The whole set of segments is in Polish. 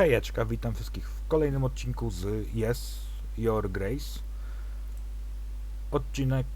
Hejeczka, witam wszystkich w kolejnym odcinku z Yes, Your Grace. Odcinek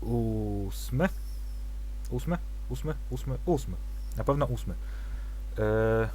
ósmy? Ósmy? Ósmy? Ósmy? Ósmy. Na pewno ósmy. Eee,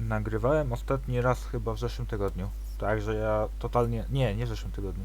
nagrywałem ostatni raz chyba w zeszłym tygodniu. Także ja totalnie... Nie, nie w zeszłym tygodniu.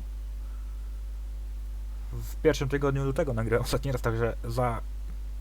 W pierwszym tygodniu lutego nagrałem ostatni raz, także za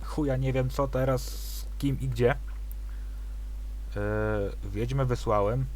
chuja nie wiem co teraz, z kim i gdzie. Yy, wysłałem.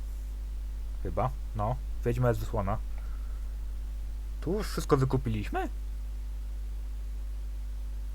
Chyba. No. Wiedźma jest wysłana. Tu już wszystko wykupiliśmy?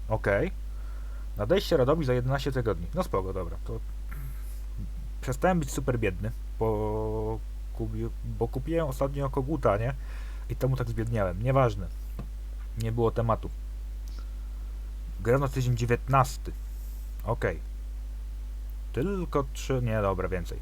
Okej. Nadejście Radowi za 11 tygodni. No spoko, dobra. To przestałem być super biedny, bo, kupi, bo kupiłem ostatnio koguta, nie? I temu tak zbiedniałem. Nieważne. Nie było tematu. Gram na tydzień 19. Okej. Tylko trzy, nie, dobra, więcej.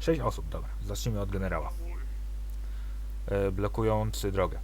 Sześć osób, dobra. Zacznijmy od generała. E, blokujący drogę.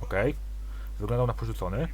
Okej. Wyglądał na porzucony.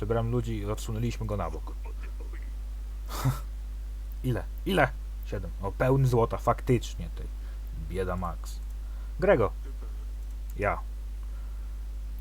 Zebrałem ludzi i odsunęliśmy go na bok. Ile? Ile? Siedem. O, pełny złota, faktycznie. Tej. Bieda Max. Grego. Ja.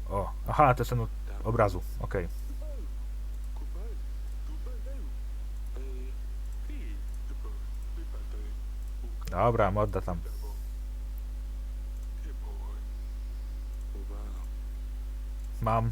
O, aha, to jest ten obrazu. Okej. Dobra, morda tam. Mam.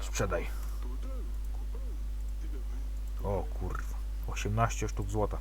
Sprzedaj. O kurwa. 18 sztuk złota.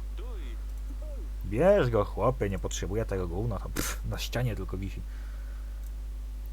Bierz go, chłopie, nie potrzebuję tego gówna. Tam, pff, na ścianie tylko wisi.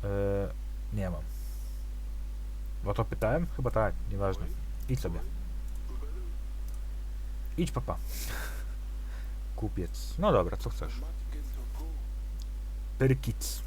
Eee, nie mam. Bo to pytałem? Chyba tak, nieważne. Idź sobie. Idź, papa. Kupiec. No dobra, co chcesz? Pyrkic.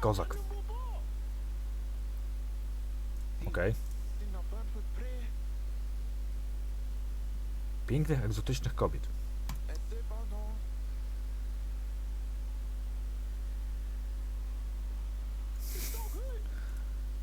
Kozak. Okej. Pięknych, egzotycznych kobiet.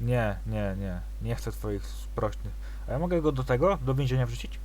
Nie, nie, nie. Nie chcę twoich sprośnych. A ja mogę go do tego? Do więzienia wrzucić?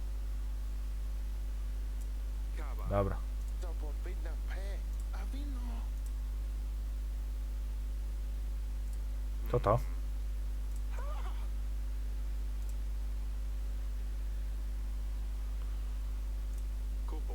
Dobra. Co to?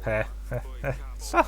He, he, he. Co?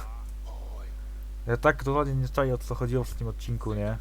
Ja tak totalnie nie czaję o co chodziło w tym odcinku, nie?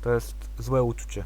To jest złe uczucie.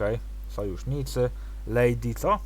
Okej, sojusznicy. Lady co?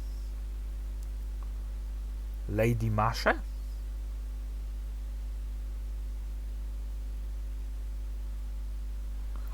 Lady Masze?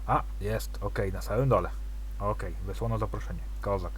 A, jest, okej, na samym dole. Okej, wysłano zaproszenie. Kozak.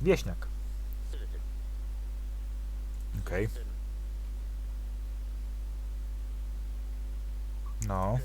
Wieśniak. Okej. No.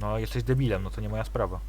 No, jesteś debilem, no to nie moja sprawa.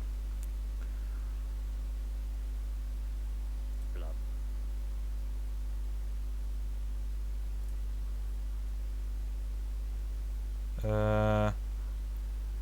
Eee,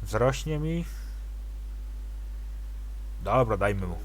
wzrośnie mi. Dobra, dajmy mu.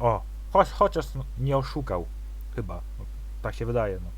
O, choć, chociaż nie oszukał. Chyba. Tak się wydaje, no.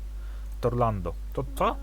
Torlando. To co?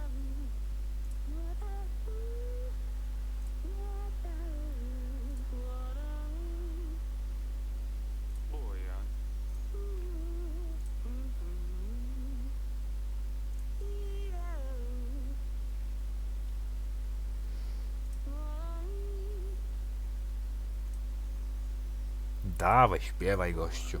Dawaj, śpiewaj, gościu.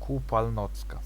Kupal nocka.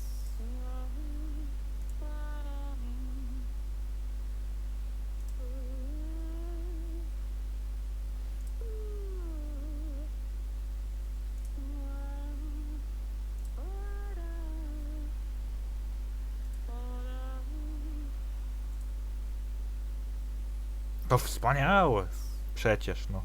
To wspaniałe. Przecież no.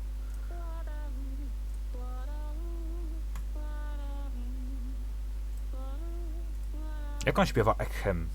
Jak on śpiewa Echem?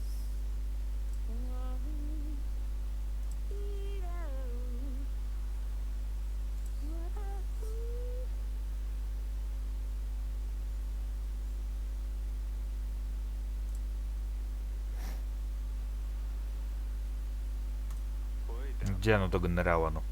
Gdzie no do generała, no?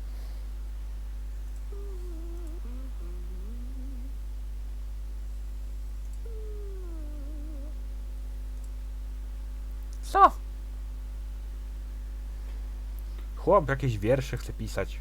Chłop jakieś wiersze chce pisać.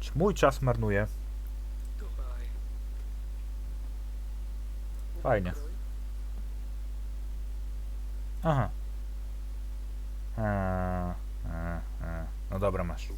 Czy mój czas marnuje? Fajnie. Aha. No dobra, masz.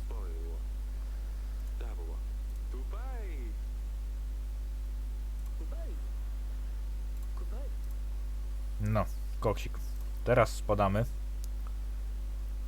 No, koksik. Teraz spadamy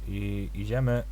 i idziemy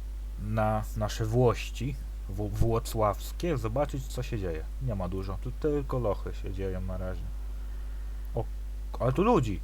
na nasze Włości w- włocławskie zobaczyć co się dzieje. Nie ma dużo, tu tylko lochy się dzieją na razie. O, ale tu ludzi.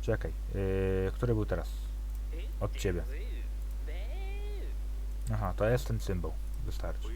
Czekaj, yy, który był teraz? Od ciebie. Aha, to jest ten cymbał. Wystarczy.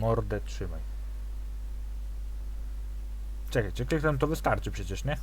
Mordę trzymaj. Czekaj, czy kliknę to wystarczy przecież, nie?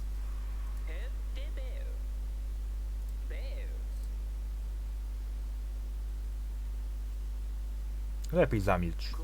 Lepiej zamilcz.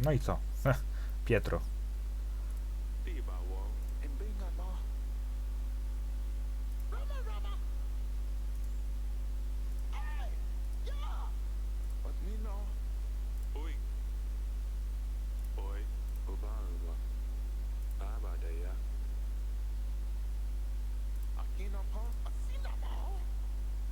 No i co? Pietro.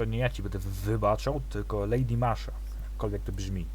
To nie ja ci będę wybaczał, tylko Lady Masha. Jakkolwiek to brzmi.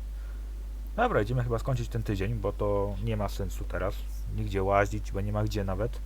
Dobra, idziemy chyba skończyć ten tydzień, bo to nie ma sensu teraz. Nigdzie łazić, bo nie ma gdzie nawet.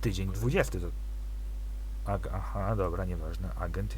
Tydzień 20 to... Ag aha, dobra, nieważne. Agent.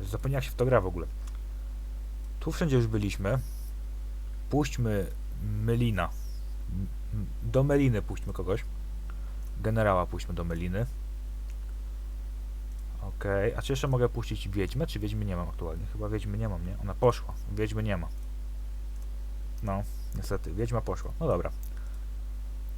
Zapomniałem się w to gra w ogóle. Tu wszędzie już byliśmy. Puśćmy Melina. Do Meliny puśćmy kogoś. Generała puśćmy do Meliny. Okej, a czy jeszcze mogę puścić Wiedźmę, czy Wiedźmy nie mam aktualnie? Chyba Wiedźmy nie mam, nie? Ona poszła. Wiedźmy nie ma. No, niestety, Wiedźma poszła. No dobra.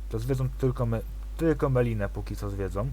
To zwiedzą tylko, me, tylko Melinę, póki co zwiedzą.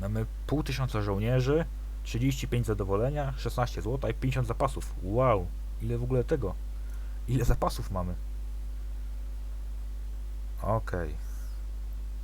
Mamy pół tysiąca żołnierzy, 35 zadowolenia, 16 złota i 50 zapasów. Wow, ile w ogóle tego? Ile zapasów mamy? Okej.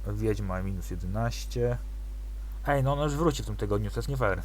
Wiedźma minus 11. Ej, no ona już wróci w tym tygodniu, to jest nie fair.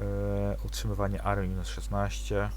Eee, utrzymywanie armii minus 16.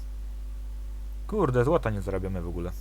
Kurde, złota nie zarabiamy w ogóle.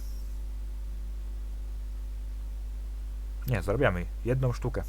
Nie, zarabiamy jedną sztukę.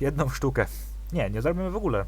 Jedną sztukę. Nie, nie zarabiamy w ogóle.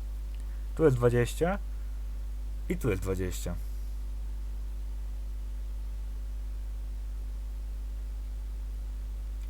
Tu jest 20 i tu jest 20.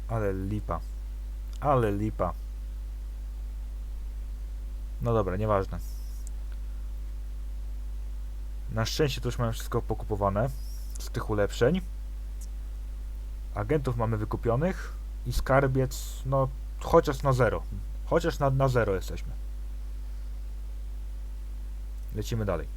Ale lipa. Ale lipa. No dobra, nieważne. Na szczęście to już mamy wszystko pokupowane z tych ulepszeń. Agentów mamy wykupionych i skarbiec, no chociaż na zero. Chociaż na, na zero jesteśmy. Lecimy dalej.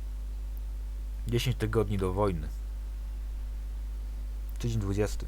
10 tygodni do wojny. Tydzień 20.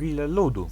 Ile ludu.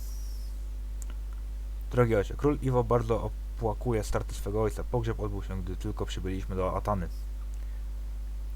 Drogi ojcze, król Iwo bardzo opłakuje straty swego ojca. Pogrzeb odbył się, gdy tylko przybyliśmy do Atany.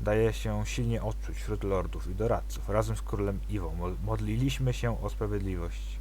Daje się silnie odczuć wśród lordów i doradców. Razem z królem Iwo mo- modliliśmy się o sprawiedliwość.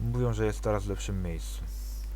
Mówią, że jest teraz w lepszym miejscu.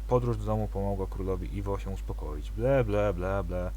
Podróż do domu pomogła królowi Iwo się uspokoić. Ble, ble, ble, ble.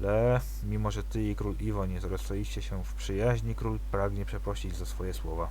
Ble, mimo że ty i król Iwo nie rozstaliście się w przyjaźni, król pragnie przeprosić za swoje słowa.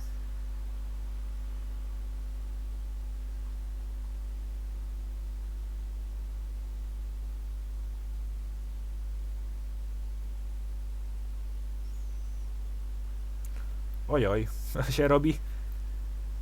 Ojoj, się robi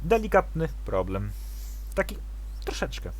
delikatny problem. Taki troszeczkę.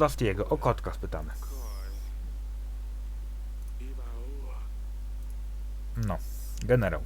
O Dastiego, o kotka spytamy. No, generał.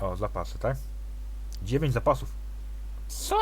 O, zapasy, tak? 9 zapasów. Co?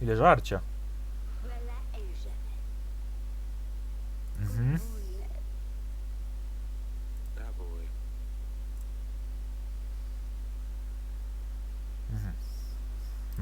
Ile żarcia.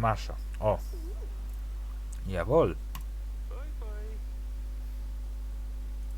Masza. O.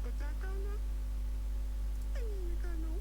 Katakana. Anikano.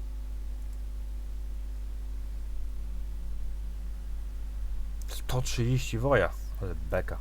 130 woja. Ale beka.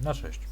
Na 6.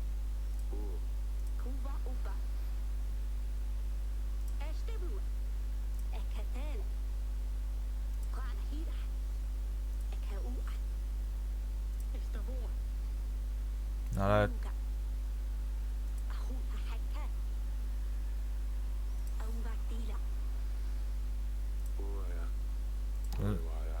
Mm. Uwaja.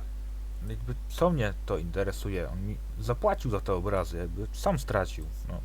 jakby co mnie to interesuje? On mi zapłacił za te obrazy, jakby sam stracił. No,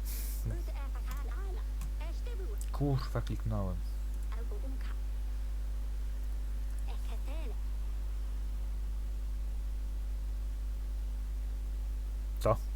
kurwa kliknąłem. Co?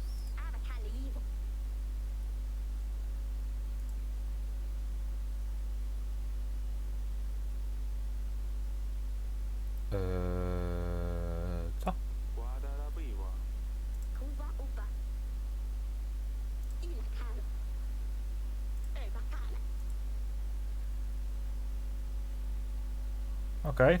Okej.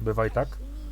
Bywaj tak. Snilla. Voisa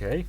Okej.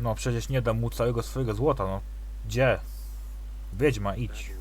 No przecież nie dam mu całego swojego złota, no. Gdzie? Wiedźma, idź.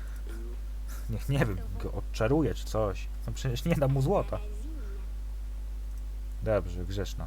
Niech nie wiem, go odczaruję czy coś. No przecież nie dam mu złota. Dobrze, grzeszna.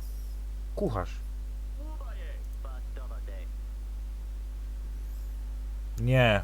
Kucharz. Nie.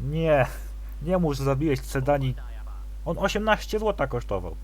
Nie. Nie że zabiłeś Cedani. On 18 złota kosztował.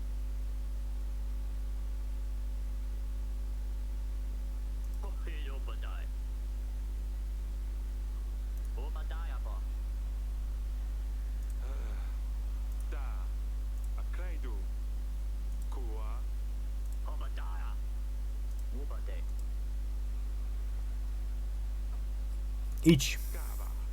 Idź.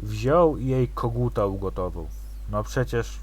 Wziął i jej koguta ugotował. No przecież...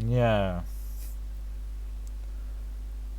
Nie.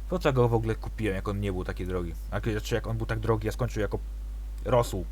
Po co go w ogóle kupiłem, jak on nie był taki drogi? A czy czy jak on był tak drogi, a skończył jako rosół?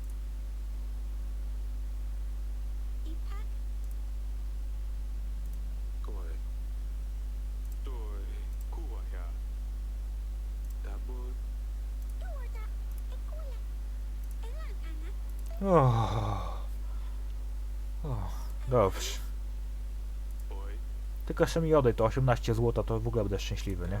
Jeszcze mi oddaj to 18 zł, to w ogóle będę szczęśliwy, nie?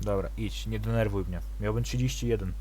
Dobra, idź, nie denerwuj mnie. Miałbym 31.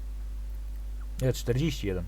Nie, 41.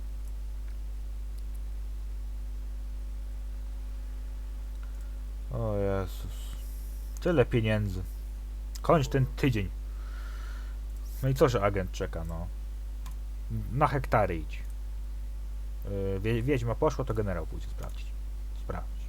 O Jezus. Tyle pieniędzy. Kończ ten tydzień. No i co, że agent czeka, no. Na hektary idź. Yy, Wie, wiedźma poszła, to generał pójdzie sprawdzić. Sprawdź.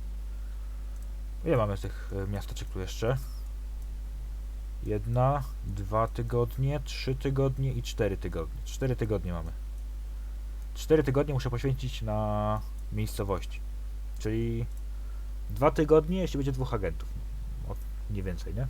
Ile mamy tych y, miasteczek tu jeszcze? Jedna, dwa tygodnie, trzy tygodnie i cztery tygodnie. Cztery tygodnie mamy. Cztery tygodnie muszę poświęcić na miejscowości. Czyli dwa tygodnie, jeśli będzie dwóch agentów. O, nie więcej, nie?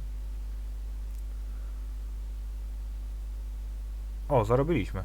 O, zarobiliśmy.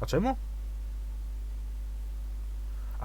A czemu?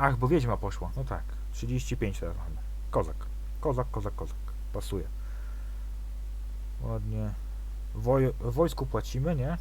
Ach, bo wiedźma poszła. No tak. 35 teraz mamy. Kozak. Kozak, kozak, kozak. Pasuje. Ładnie. Woj wojsku płacimy, nie?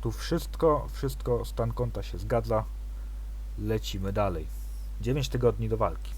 Tu wszystko, wszystko, stan konta się zgadza. Lecimy dalej. 9 tygodni do walki.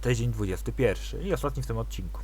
Tydzień 21 i ostatni w tym odcinku.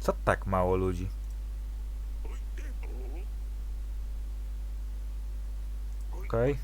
Co tak mało ludzi? Okej.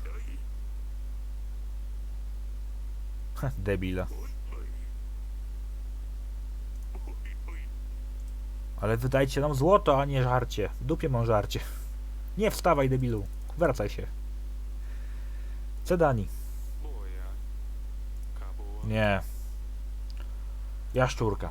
Okay. Debila. Ale wydajcie nam złoto, a nie żarcie. W dupie mam żarcie. Nie wstawaj, debilu. Wracaj się. Cedani. Nie. Jaszczurka.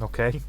Okej. Eka.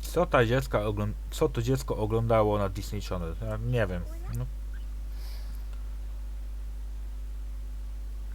Co ta dziecka ogląd... Co to dziecko oglądało na Disney Channel? Ja nie wiem. No.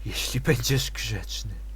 Jeśli będziesz grzeczny.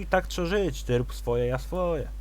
I tak trzeba żyć. Ty rób swoje, ja swoje.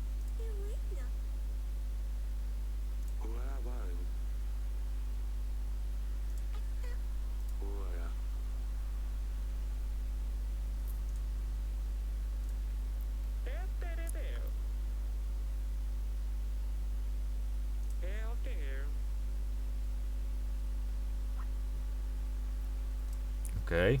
Okej.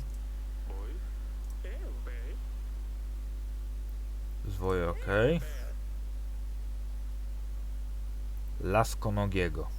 Oj. Zwoje okej. Laskonogiego.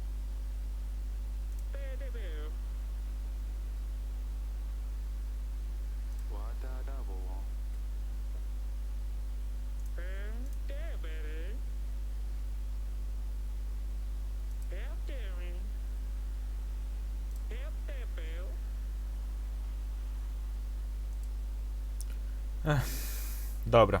Dobra.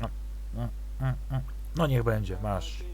No, no, no, no. no niech będzie, masz.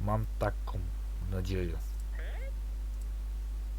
Mam taką nadzieję.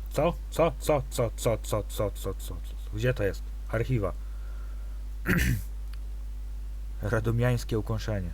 Co? Co? Co? Co? Co? Co? Co? Co? Co? Gdzie to jest? Archiwa. Radomiańskie ukąszenie.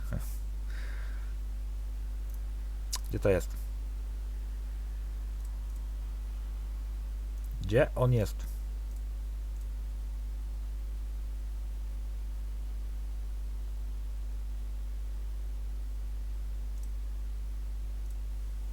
Gdzie to jest? Gdzie on jest?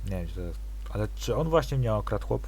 Nie wiem, to jest. Ale czy on właśnie mnie okradł chłop?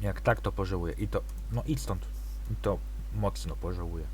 Jak tak, to pożałuję. I to, no idź stąd. I to mocno pożałuję.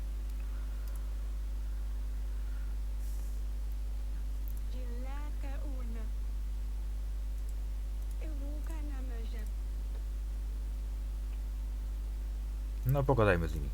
No pogadajmy z nimi.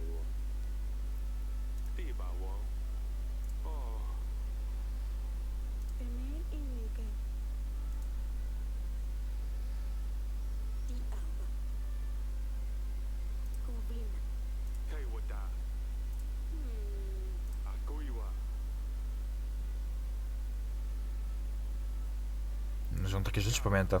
Że on takie rzeczy pamięta.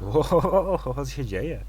Łohohoho, co się dzieje?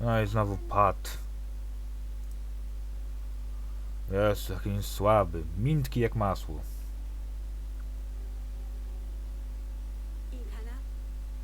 No i znowu pad. Jest jaki słaby. Mintki jak masło.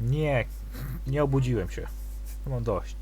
Nie, nie obudziłem się. Mam dość.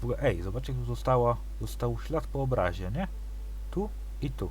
W ogóle, ej, zobaczcie, jak tu została, został ślad po obrazie, nie? Tu i tu.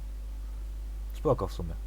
Spoko w sumie.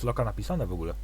Kapsloka napisane w ogóle.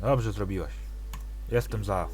Dobrze zrobiłaś. Jestem za.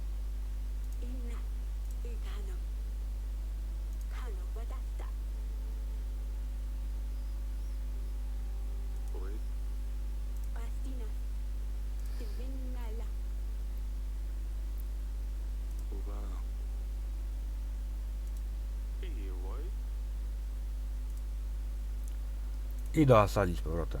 I do Asali z powrotem.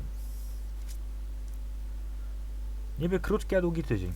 Niby krótki, a długi tydzień.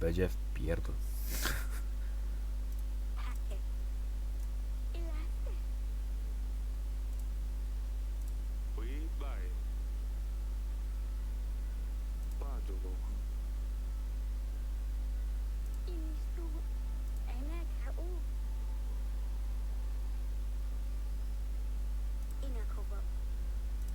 Będzie w pierdol.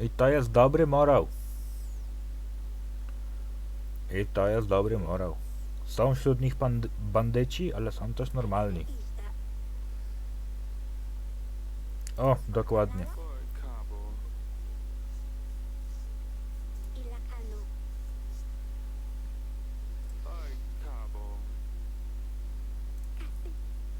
I to jest dobry morał. I to jest dobry morał. Są wśród nich bandy- bandyci, ale są też normalni. O, dokładnie.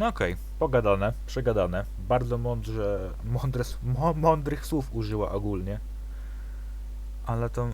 No okej, pogadane, przegadane. Bardzo mądrze, mądre, mądrych słów użyła ogólnie. Ale to...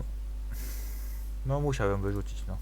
No musiałem wyrzucić, no.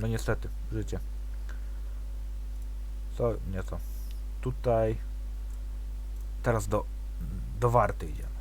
No niestety, życie. Co, nie to. Tutaj... Teraz do, do warty idziemy.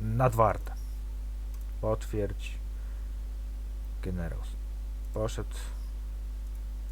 Nad wartę. Potwierdź. Generos. Poszedł.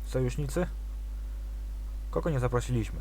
Sojusznicy? Kogo nie zaprosiliśmy?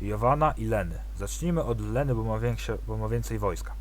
Jowana i Leny. Zacznijmy od Leny, bo ma, większe, bo ma więcej wojska.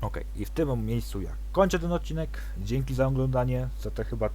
Ok, i w tym miejscu ja kończę ten odcinek. Dzięki za oglądanie, za te chyba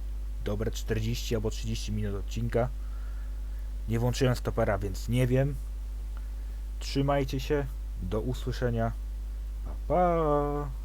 dobre 40 albo 30 minut odcinka. Nie włączyłem stopera, więc nie wiem. Trzymajcie się. Do usłyszenia. Pa, pa.